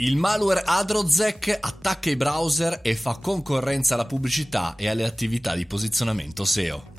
Il malware Adrozec attacca i browser e fa concorrenza alla pubblicità e alle attività di posizionamento SEO.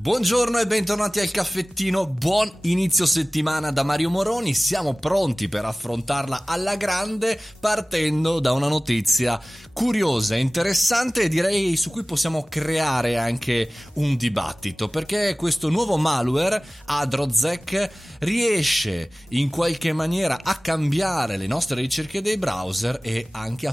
Buongiorno e bentornati al caffettino, buon inizio settimana da Mario Moroni, siamo pronti per affrontarla alla grande partendo da una notizia curiosa, interessante e direi su cui possiamo creare anche un dibattito perché questo nuovo malware Adrozec riesce in qualche maniera a cambiare le nostre ricerche dei browser e anche a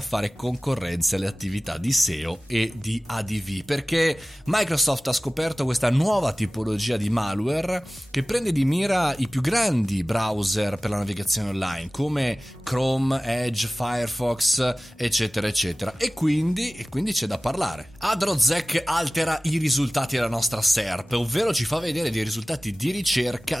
fare concorrenza alle attività di SEO e di ADV perché Microsoft ha scoperto questa nuova nuova tipologia di malware che prende di mira i più grandi browser per la navigazione online come Chrome, Edge, Firefox, eccetera, eccetera. E quindi, e quindi c'è da parlare. Adrozec altera i risultati della nostra SERP, ovvero ci fa vedere dei risultati di ricerca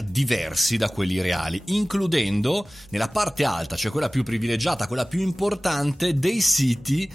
diversi da quelli reali, includendo nella parte alta, cioè quella più privilegiata, quella più importante, dei siti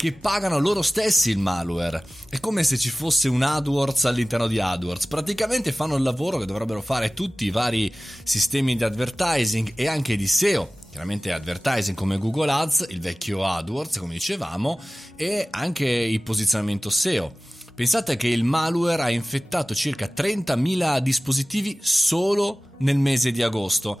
che pagano loro stessi il malware. È come se ci fosse un AdWords all'interno di AdWords. Praticamente fanno il lavoro che dovrebbero fare tutti i vari sistemi di advertising e anche di SEO. Chiaramente advertising come Google Ads, il vecchio AdWords, come dicevamo, e anche il posizionamento SEO. Pensate che il malware ha infettato circa 30.000 dispositivi solo nel mese di agosto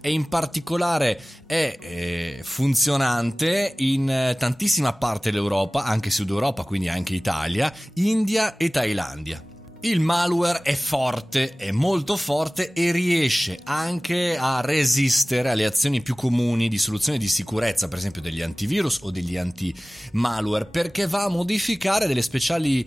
e in particolare è eh, funzionante in eh, tantissima parte dell'Europa, anche Sud Europa, quindi anche Italia, India e Thailandia. Il malware è forte, è molto forte e riesce anche a resistere alle azioni più comuni di soluzione di sicurezza, per esempio degli antivirus o degli anti-malware, perché va a modificare delle speciali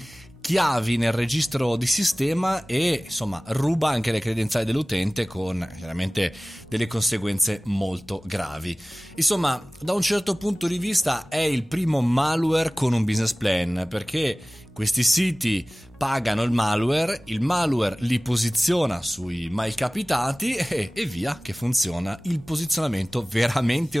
chiavi nel registro di sistema e insomma ruba anche le credenziali dell'utente con chiaramente delle conseguenze molto gravi. Insomma, da un certo punto di vista è il primo malware con un business plan perché questi siti pagano il malware, il malware li posiziona sui malcapitati e, e via che funziona il posizionamento veramente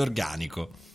organico.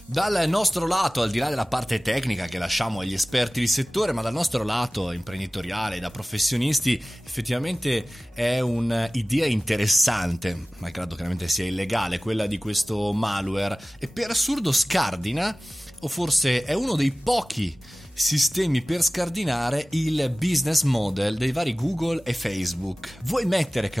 Dal nostro lato, al di là della parte tecnica che lasciamo agli esperti di settore, ma dal nostro lato imprenditoriale, da professionisti, effettivamente è un'idea interessante, malgrado chiaramente sia illegale, quella di questo malware, e per assurdo scardina, o forse è uno dei pochi sistemi per scardinare il business model dei vari Google e Facebook. Vuoi mettere che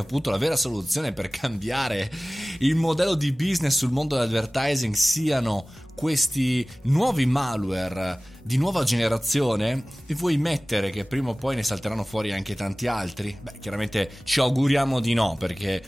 appunto la vera soluzione per cambiare il modello di business sul mondo dell'advertising siano questi nuovi malware di nuova generazione e vuoi mettere che prima o poi ne salteranno fuori anche tanti altri? Beh, chiaramente ci auguriamo di no perché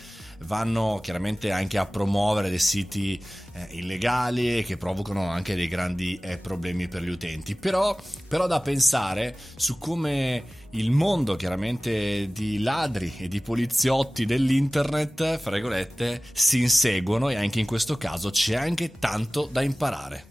vanno chiaramente anche a promuovere dei siti eh, illegali che provocano anche dei grandi eh, problemi per gli utenti. Però, però da pensare su come il mondo chiaramente di ladri e di poliziotti dell'internet, fra virgolette, si inseguono e anche in questo caso c'è anche tanto da imparare.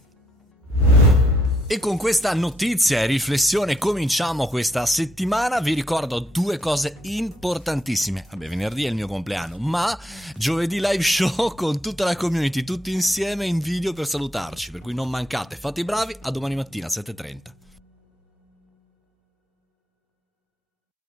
E con questa notizia e riflessione cominciamo questa settimana. Vi ricordo due cose importantissime. Vabbè, venerdì è il mio compleanno, ma giovedì live show con tutta la community, tutti insieme in video per salutarci. Per cui non mancate, fate i bravi, a domani mattina 7.30.